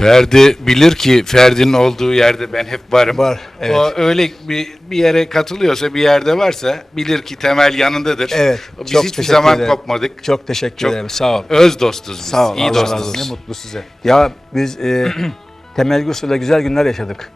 Ferdi bilir ki Ferdi'nin olduğu yerde ben hep varım. Var, evet. O öyle bir, bir yere katılıyorsa bir yerde varsa bilir ki temel yanındadır. Evet, Biz çok hiçbir zaman ederim. kopmadık. Çok teşekkür Çok- ederim. Sağ ol. Öz dostuz biz. Sağ ol, İyi Allah dostuz. Ne mutlu size. Ya biz e, Temel Gürsu'yla güzel günler yaşadık.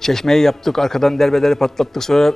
Çeşmeyi yaptık, arkadan derbeleri patlattık. Sonra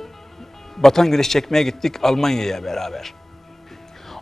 Batan Güneş çekmeye gittik Almanya'ya beraber.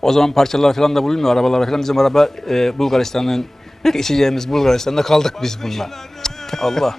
O zaman parçalar falan da bulunmuyor, arabalar falan. Bizim araba e, Bulgaristan'ın, geçeceğimiz Bulgaristan'da kaldık biz bununla. Allah.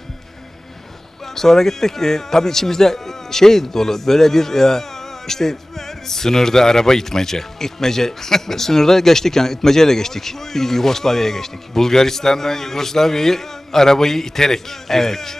Sonra gittik. E, tabii içimizde şey dolu, böyle bir e, işte Sınırda araba itmece. itmece, sınırda geçtik yani itmeceyle geçtik. Yugoslavya'ya geçtik. Bulgaristan'dan Yugoslavya'yı arabayı iterek Evet. girdik.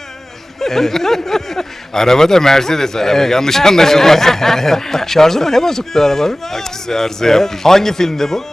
Evet. Araba da Mercedes araba. Evet. Yanlış anlaşılmasın. Şarjı mı ne bozuktu arabanın? Aksi arıza yapmış. Hangi filmde bu?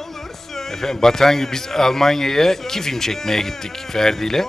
Efendim Batan Gü- biz Almanya'ya iki film çekmeye gittik Ferdi ile.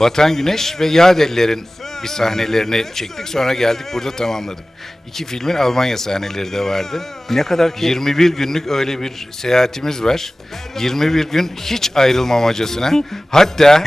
Batan Güneş ve Yadeller'in bir sahnelerini çektik. Sonra geldik burada tamamladık. İki filmin Almanya sahneleri de vardı. Ne kadar ki 21 günlük öyle bir seyahatimiz var. 21 gün hiç ayrılmamacasına. Hatta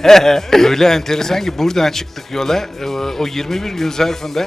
öyle enteresan ki buradan çıktık yola. e, O 21 gün zarfında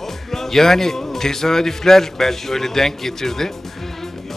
yani tesadüfler belki öyle denk getirdi.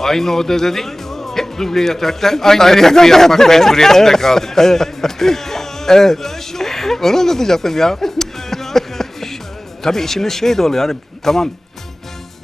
Aynı odada değil, duble yatakta aynı yatakta yatmak mecburiyetinde kaldık. Evet. Onu anlatacaktım ya. Tabii içimiz şey dolu yani tamam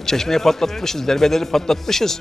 çeşmeye patlatmışız, derbeleri patlatmışız.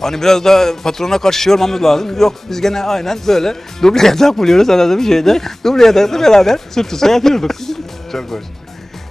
Hani biraz da patrona karşı şey olmamız lazım. Yok biz gene aynen böyle duble yatak buluyoruz anladığım şeyde. Duble yatakta beraber sırt üstü yatıyorduk. Çok hoş.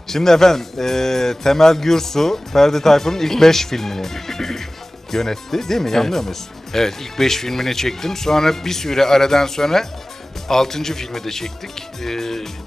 Şimdi efendim e, Temel Gürsu, Ferdi Tayfur'un ilk 5 filmini yönetti değil mi? Yanılıyor muyuz? Evet ilk 5 filmini çektim. Sonra bir süre aradan sonra 6. filmi de çektik. Ee,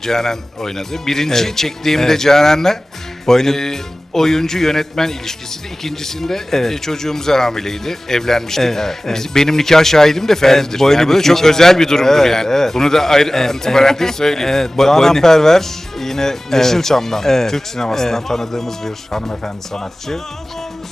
Canan oynadı. Birinci Evet. çektiğimde Evet. Canan'la Boynu e, oyuncu yönetmen ilişkisiydi. İkincisinde Evet. e, çocuğumuza hamileydi. Evlenmiştik. Evet, evet. Biz- benim nikah şahidim de Ferdi'dir. Evet, boynu yani bu da bükünce- çok özel bir durumdur Evet, yani. evet. Bunu da ayrı Evet, antiparantez söyleyeyim. Evet, bo- Canan boynu- Perver yine Yeşilçam'dan, Evet. Türk sinemasından Evet. tanıdığımız bir hanımefendi sanatçı.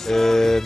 E,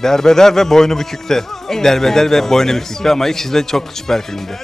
Derbeder ve Boynu Bükük'te. Evet, Derbeder evet. ve boynu büküktü ama ikisi de çok süper filmdi.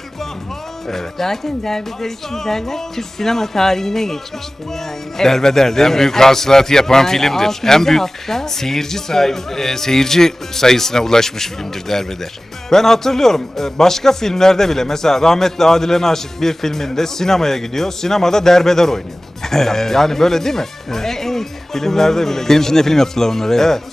Evet. Zaten derbeder için derler Türk sinema tarihine geçmiştir yani. Evet. Derbeder değil En mi? büyük hasılatı yapan Yani filmdir. altı, En büyük hafta- seyirci sahibi e, seyirci sayısına ulaşmış filmdir Derbeder. Ben hatırlıyorum e, başka filmlerde bile mesela rahmetli Adile Naşit bir filminde sinemaya gidiyor. Sinemada derbeder oynuyor. Yani- yani böyle değil mi? E, evet. Filmlerde bile. Film içinde film yaptılar onları. Evet. Evet.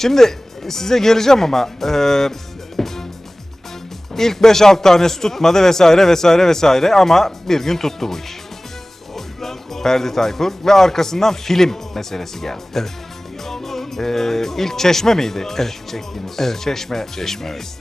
Şimdi size geleceğim ama e, ilk 5-6 tanesi tutmadı vesaire vesaire vesaire ama bir gün tuttu bu iş. Ferdi Tayfur ve arkasından film meselesi geldi. Evet. E, ilk Çeşme miydi? Evet. Çektiğiniz. Evet. Çeşme. Çeşme. evet.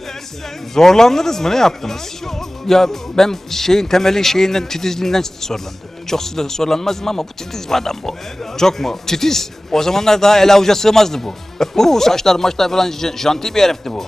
Zorlandınız mı? Ne yaptınız? Ya ben şeyin temeli şeyinden titizliğinden zorlandım. Çok sıra zorlanmazdım ama bu titiz bir adam bu. Çok mu? Titiz. O zamanlar daha el avuca sığmazdı bu. Bu saçlar maçlar falan j- janti bir herifti bu.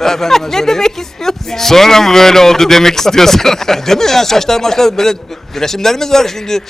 Efendime Ne demek istiyorsun? Sonra mı böyle oldu demek istiyorsun? Değil mi ya saçlar maçlar böyle resimlerimiz var şimdi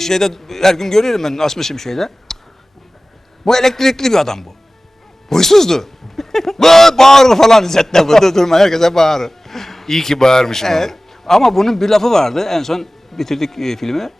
şeyde her gün görüyorum ben asmışım şeyde. Bu elektrikli bir adam bu. Huysuzdu. bu bağırır falan İzzet'te bu dur- durma herkese bağırır. İyi ki bağırmışım. Evet. Ama bunun bir lafı vardı. En son bitirdik e, filmi.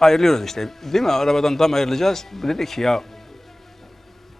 Ayrılıyoruz işte. Değil mi? Arabadan tam ayrılacağız. Dedi ki ya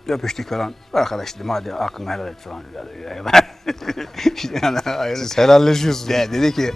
öpüştük falan. Arkadaş dedim hadi aklını helal et falan. dedi. işte yani ayrıldık. Siz helalleşiyorsunuz. De, dedi ki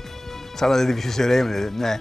sana dedi bir şey söyleyeyim mi?" dedim. Ne?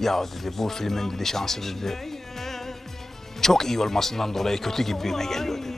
Ya dedi bu filmin dedi şansı dedi çok iyi olmasından dolayı kötü gibime geliyor dedi.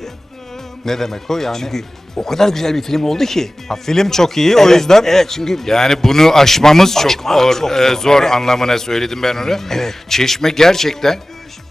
Ne demek o yani? Çünkü o kadar güzel bir film oldu ki. Ha, film çok iyi o Evet, yüzden Evet çünkü Yani bunu aşmamız çok, Aşmak or- çok e, zor, zor evet. anlamına söyledim ben onu. Evet. Çeşme gerçekten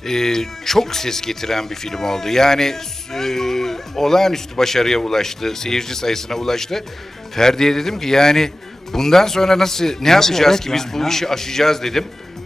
e, çok ses getiren bir film oldu. Yani e, olağanüstü başarıya ulaştı, seyirci sayısına ulaştı. Ferdi'ye dedim ki yani bundan sonra nasıl ne Nasıl, yapacağız evet ki biz yani, bu ha. işi aşacağız dedim.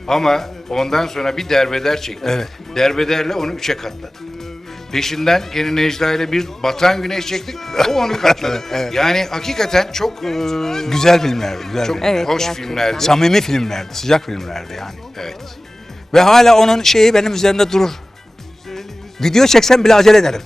Ama ondan sonra bir derbeder çektik. Evet. Derbederle onu üçe katladık. Peşinden gene Necla ile bir batan güneş çektik. O onu katladı. Yani hakikaten çok e, güzel filmlerdi. Güzel çok filmler. Evet, hoş gerçekten. filmlerdi. Samimi filmlerdi, sıcak filmlerdi yani. Evet. Ve hala onun şeyi benim üzerimde durur. Video çeksem bile acele ederim.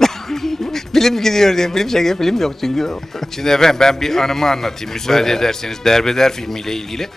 film gidiyor diye film çekiyor film yok çünkü. Şimdi efendim ben bir anımı anlatayım müsaade ederseniz. Derbeder filmiyle ilgili.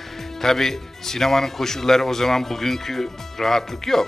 Tabi sinemanın koşulları o zaman bugünkü rahatlık yok.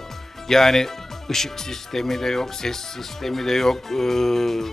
Yani ışık sistemi de yok, ses sistemi de yok, e,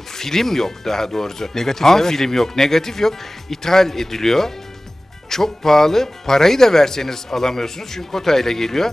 film yok daha doğrusu. Negatif, Ham evet. film yok, negatif yok. İthal ediliyor. Çok pahalı. Parayı da verseniz alamıyorsunuz çünkü kotayla geliyor.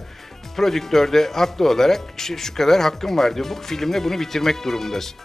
Prodüktör de haklı olarak işte şu kadar hakkım var diyor. Bu filmle bunu bitirmek durumundasın.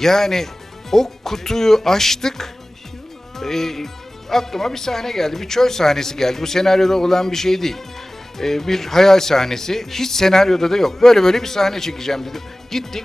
Yani o kutuyu açtık. Ee, aklıma bir sahne geldi. Bir çöl sahnesi geldi. Bu senaryoda olan bir şey değil. Ee, bir hayal sahnesi. Hiç senaryoda da yok. Böyle böyle bir sahne çekeceğim dedim. Gittik.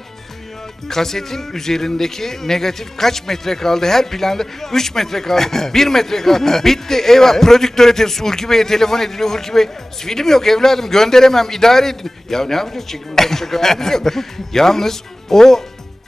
Kasetin üzerindeki negatif kaç metre kaldı? Her planda 3 metre kaldı. 1 metre kaldı. Bitti. Eyvah prodüktöre, te- Hulki Bey'e telefon ediliyor. Hulki Bey film yok evladım gönderemem idare edin. Ya ne yapacağız? Çekim halimiz yok. Yalnız o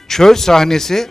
çöl sahnesi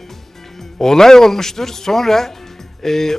olay olmuştur. Sonra e,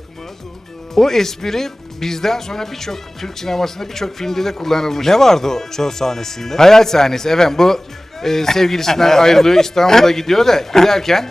o espri bizden sonra birçok Türk sinemasında birçok filmde de kullanılmış. Ne vardı o çöl sahnesinde? Hayal sahnesi efendim bu e, sevgilisinden ayrılıyor İstanbul'a gidiyor da giderken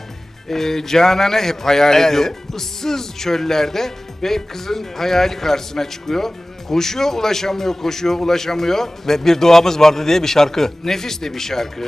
e, Canan'ı hep hayal ediyor. Issız çöllerde ve kızın hayali karşısına çıkıyor. Koşuyor ulaşamıyor, koşuyor ulaşamıyor. Ve bir duamız vardı diye bir şarkı. Nefis de bir şarkı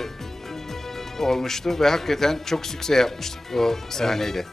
olmuştu ve hakikaten çok sükse yapmıştık o sahneyle.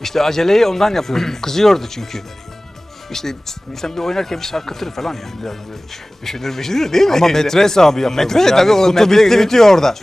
İşte aceleyi ondan yapıyordu. Kızıyordu çünkü. İşte insan bir oynarken bir sarkıtır falan yani. Biraz böyle düşünür düşünür değil mi? Ama metre hesabı yapıyormuş. Metre tabii, o Kutu metre bitti bitiyor orada.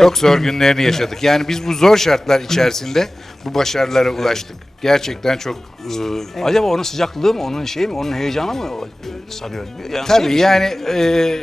Çok zor günlerini yaşadık. Yani biz bu zor şartlar içerisinde bu başarılara ulaştık. Gerçekten çok e, Acaba onun sıcaklığı mı, onun şeyi mi, onun heyecanı mı o sarıyor? Yani Tabii şey- yani e,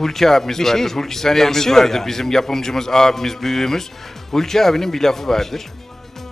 Hulki abimiz Bir şey vardır. Hulki Saner'imiz yansıyor vardır. yani. Bizim yapımcımız, abimiz, büyüğümüz. Hulki abinin bir lafı vardır.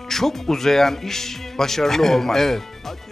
Çok uzayan iş başarılı olmaz. Evet.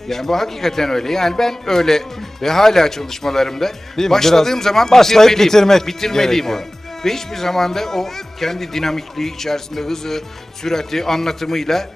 Yani bu hakikaten öyle. Yani ben öyle ve hala çalışmalarımda Değil mi? başladığım Biraz zaman başlayıp bitirmeliyim. bitirmek bitirmeliyim gerekiyor. onu. Ve hiçbir zaman da o kendi dinamikliği içerisinde hızı, sürati, anlatımıyla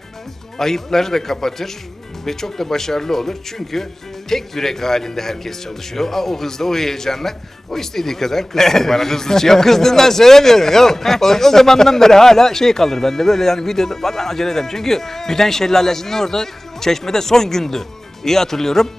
ayıpları da kapatır ve çok da başarılı olur. Çünkü tek yürek halinde herkes çalışıyor. Aa, o hızda, o heyecanla o istediği kadar kızsın bana hızlı şey Ya yap. kızdığından söylemiyorum ya. O, o zamandan beri hala şey kalır bende böyle yani videoda ben acele ederim. Çünkü Güden Şelalesi'nin orada çeşmede son gündü. İyi hatırlıyorum.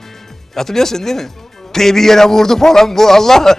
Hatırlıyorsun değil mi? Teybi yere vurdu falan bu Allah.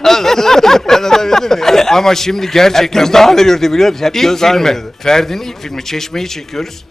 Anlatabildim mi ya? Ama şimdi Hep gerçekten gözdağı veriyordu biliyor musun? Hep İlk gözdağı filmi, veriyordu. Ferdi'nin ilk filmi Çeşme'yi çekiyoruz.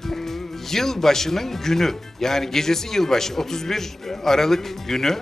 Yılbaşının günü, yani gecesi yılbaşı, 31 Aralık günü.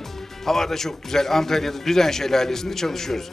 Havada çok güzel, Antalya'da Düden Şelalesi'nde çalışıyoruz.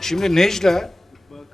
Şimdi Necla,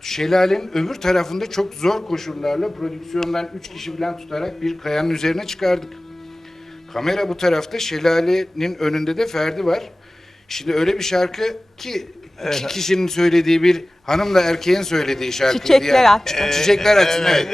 şelalenin öbür tarafında çok zor koşullarla prodüksiyondan 3 kişi falan tutarak bir kayanın üzerine çıkardık. Kamera bu tarafta, şelalenin önünde de Ferdi var. Şimdi öyle bir şarkı ki iki kişinin söylediği bir hanımla erkeğin söylediği şarkı. Çiçekler aç. Çiçekler açsın evet.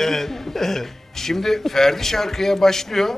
Şimdi Ferdi şarkıya başlıyor.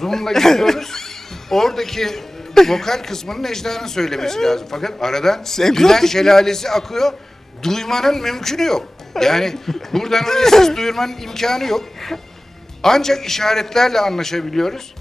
Zoom'la gidiyoruz. Oradaki vokal kısmını Necla'nın söylemesi lazım. Fakat aradan Düden şelalesi akıyor. Duymanın mümkünü yok. Yani buradan oraya ses duyurmanın imkanı yok. Ancak işaretlerle anlaşabiliyoruz.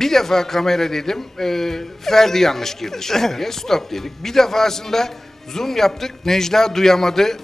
Bir defa kamera dedim, e, Ferdi yanlış girdi şarkıya, stop dedik. Bir defasında zoom yaptık, Necla duyamadı.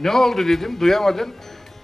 Ne oldu dedim, duyamadın.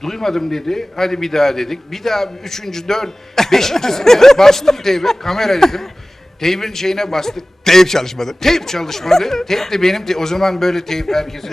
Duymadım dedi, hadi bir daha dedik. Bir daha üçüncü, dört, beşincisinde bastım teybe, kamera dedim. Teybin şeyine bastık. Teyip çalışmadı. Teyp çalışmadı. Teyp de benim, te- o zaman böyle teyp herkesin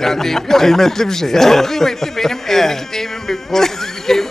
falan teyp yok. Kıymetli bir şey. Çok kıymetli benim evdeki teybim bir portatif bir teyp.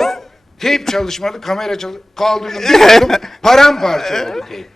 O teyp çalışmadı, kamera çalışmadı. Kaldırdım, bir vurdum, paramparça oldu teyp.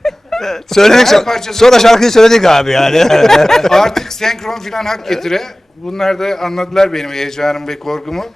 Söyledik Her parçası- sonra şarkıyı söyledik abi yani. Artık senkron filan hak getire. Bunlar da anladılar benim heyecanım ve korkumu.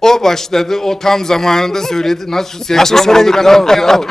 O başladı, o tam zamanında söyledi. Nasıl senkron Nasıl oldu ben ya? anlayamadım.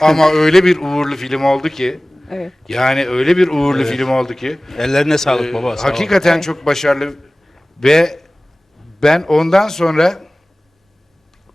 Ama öyle bir uğurlu film oldu ki. Evet. Yani öyle bir uğurlu film oldu ki. Ellerine sağlık Ee, baba. sağ ol. hakikaten çok başarılı ve ben ondan sonra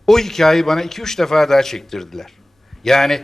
o hikayeyi bana iki üç defa daha çektirdiler. Yani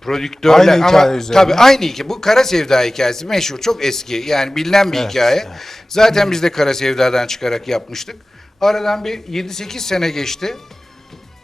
prodüktörler Aynı ama tabii aynı hikaye. Bu Kara Sevda hikayesi meşhur, çok eski. Yani bilinen bir hikaye. Zaten biz de Kara Sevda'dan çıkarak yapmıştık. Aradan bir 7-8 sene geçti.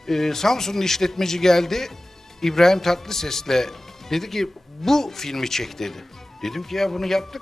Ee, Samsun'un işletmeci geldi. İbrahim Tatlıses'le dedi ki bu filmi çek dedi. Dedim ki ya bunu yaptık.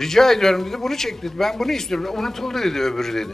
Rica ediyorum dedi bunu çek dedi. Ben bunu istiyorum. Unutuldu dedi öbürü dedi.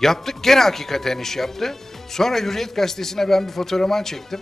Yaptık gene hakikaten iş yaptı. Sonra Hürriyet Gazetesi'ne ben bir fotoğraman çektim.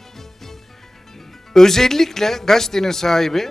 Özellikle gazetenin sahibi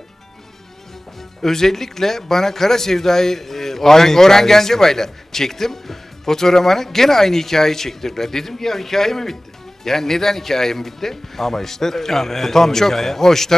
özellikle bana Kara Sevda'yı e, Orhan, Aynı Orhan hikaye Gencebay'la çektim. Fotoğramanı gene aynı hikayeyi çektirdiler. Dedim ki ya hikaye mi bitti? Yani neden hikayem bitti? Ama işte evet, tutan bir Çok hikaye. hoş tabii.